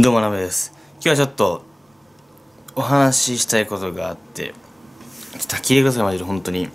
どうもナメです。今日はちょっとお話ししたいことがあってちょっと聞いてくださいマジで本当に。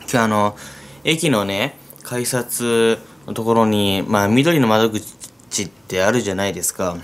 今日あの駅のね改札のところにまあ緑の窓口ってあるじゃないですか。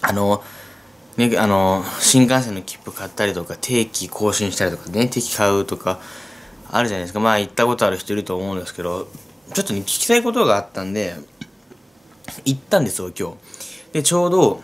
あのね、あの新幹線の切符買ったりとか定期更新したりとかね定期買うとかあるじゃないですか。まあ行ったことある人いると思うんですけどちょっとね聞きたいことがあったんで行ったんですよ今日。でちょうど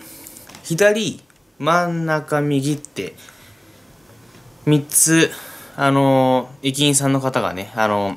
左真ん中右って3つあの駅員さんの方がねあの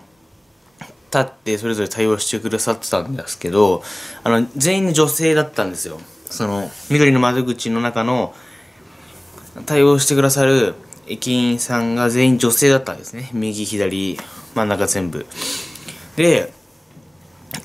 立ってそれぞれ対応してくださってたんですけどあの全員女性だったんですよ。その緑の窓口の中の対応してくださる駅員さんが全員女性だったんですね。右左真ん中全部。で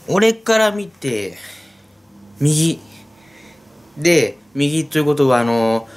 俺から見て右で右ということはあの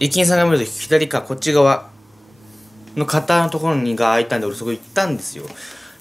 駅員さんが見ると左かこっち側の肩のところにが開いたんで俺そこ行ったんですよ。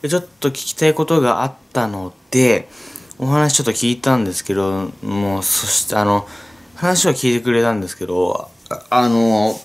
でちょっと聞きたいことがあったのでお話ちょっと聞いたんですけどもうそしてあの話は聞いてくれたんですけどあの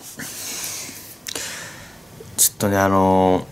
ちょっとねあの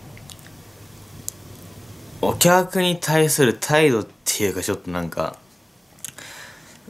お客に対する態度っていうかちょっとなんか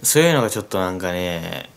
そういうのがちょっとなんかね、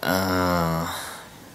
あ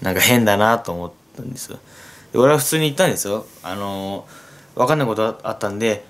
なんか変だなと思ったんですよ。で俺は普通に言ったんですよ。あのー、わかんないことあったんで、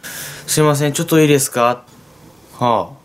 すいません、ちょっといいですか？はあ。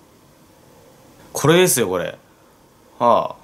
これですよ、これ。はあ。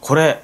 これ。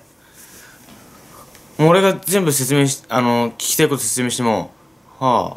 もう俺が全部説明し、あの、聞きたいこと説明しても、は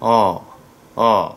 あ、ああ、あ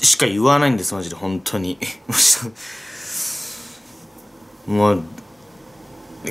あ、しか言わないんです、マジで、本当に。もう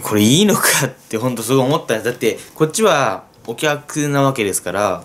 これいいのかってほんとすごい思ったんですだってこっちはお客なわけですから。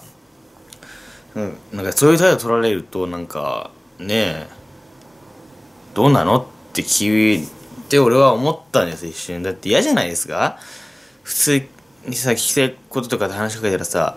うんなんかそういう態度取られるとなんかねえどうなのって聞いて俺は思ったんです一瞬。だって嫌じゃないですか。普通にさ聞きたいこととかで話しかけたらさ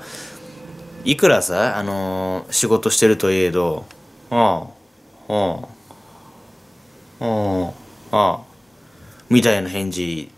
いくらさあのー、仕事してるといえどああああああああみたいな返事。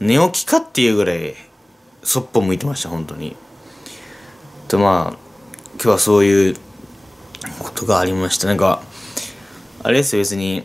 寝起きかっていうぐらいそっぽ向いてました本当に。とまあ今日はそういうことがありました。なんかあれですよ別に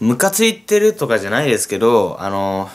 ムカついてるとかじゃないですけどあの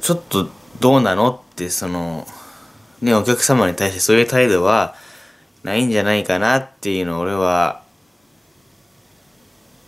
ちょっとどうなのってそのねお客様に対してそういう態度はないんじゃないかなっていうのを俺は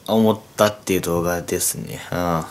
思ったっていう動画ですね。うん。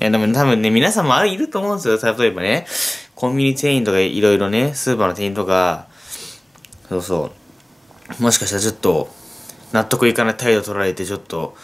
いや、でも多分ね、皆さんもあいると思うんですよ。例えばね、コンビニ店員とかいろいろね、スーパーの店員とか、そうそう。もしかしたらちょっと、納得いかない態度取られて、ちょっと、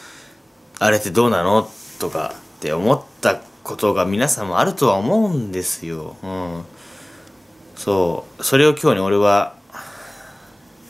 あれってどうなのとかって思ったことが皆さんもあるとは思うんですよ。うん。そう。それを今日ね、俺は、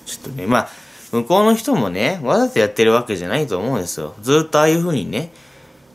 ちょっとね、まあ、向こうの人もね、わざとやってるわけじゃないと思うんですよ。ずっとああいう風にね、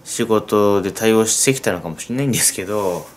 仕事で対応してきたのかもしれないんですけど、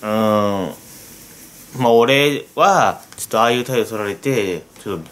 うーん、まあ俺は、ちょっとああいう態度取られて、ちょっと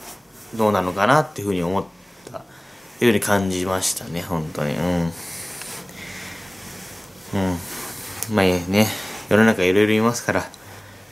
どうなのかなっていう風に思ったように感じましたね、本当に。うん。うん。まあいいね、世の中いろいろいますから、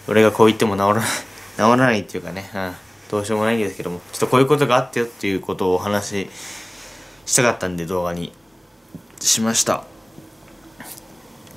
俺がこう言っても治らない、治らないっていうかね、うん。どうしようもないんですけどもちょっとこういうことがあってよっていうことをお話ししたかったんで動画にしました。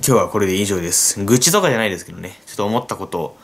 今日はこれで以上です。愚痴とかじゃないですけどね。ちょっと思ったことを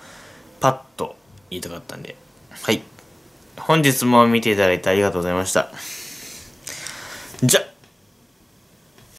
パッと言いたかったんで。はい。本日も見ていただいてありがとうございました。